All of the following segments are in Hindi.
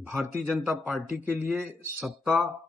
भारतीय जनता पार्टी के लिए सत्ता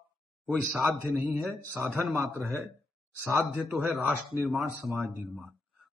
कोई साध्य नहीं है, साधन मात्र है। साध्य तो है राष्ट्र निर्माण, समाज निर्माण।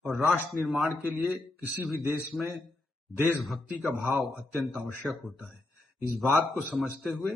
और राष्ट्र निर्माण के लिए किसी भी देश में देशभक्ति का भाव अत्यंत आवश्यक होता है। इस बात को समझते हुए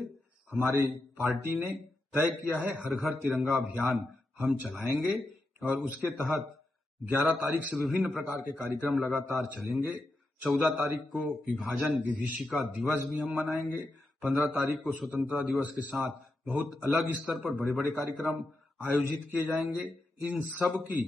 हमारी पार्टी ने तय किया है, हर घर तिरंगा अभियान हम चलाएँगे और उसके तहत 11 तारीख से विभिन्न प्रकार के कार्यक्रम लगातार चलेंगे। 14 तारीख को विभाजन विभीषिका दिवस भी हम मनाएँगे। 15 तारीख को स्वतंत्रता दिवस के साथ बहुत अलग स्तर पर बड़े बड़े कार्यक्रम आयोजित किए जाएँगे। इन सब की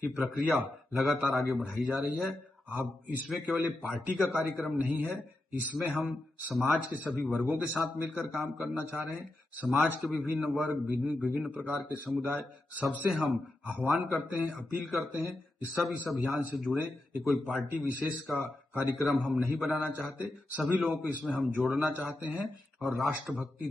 की प्रक्रिया लगातार आगे बढ़ाई जा रही है। अब इसमें केवल एक पार्टी का कार्यक्रम नहीं है, इसमें हम समाज के सभी वर्गों के साथ मिलकर काम करना चाह रहे हैं। समाज के विभिन्न वर्ग, विभिन्न प्रकार के समुदाय, सबसे हम आह्वान करते हैं, अपील करते हैं कि सब इस अभियान से जुड़े ये कोई पार्टी विशेष का कार्यक्रम हम नहीं बनाना चाहते। सभी लोगों को इसमें हम जोड़ना चाहते हैं और राष्ट्रभक्ति,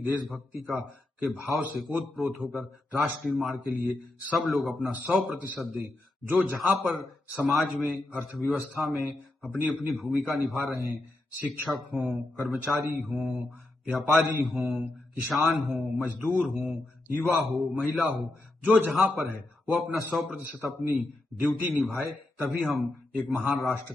देशभक्ति का के भाव से ओतप्रोत होकर राष्ट्र निर्माण के लिए सब लोग अपना सौ प्रतिशत दें। जो जहाँ पर समाज में, अर्थव्यवस्था में अपनी अपनी भूमिका निभा रहे हैं, शिक्षक हों, कर्मचारी हों, व्यापारी हों, किसान हों, मजदूर हों, युवा हो, महिला हो, जो जहाँ पर है, वो अपना सौ प्रतिशत अपनी ड्यूटी निभाए, तभी हम एक महान राष्ट्र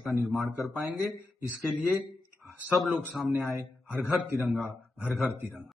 का निर्माण कर पाएँगे। इसके लिए सब लोग सामने आए, हर घर तिरंगा, हर घर तिरंगा।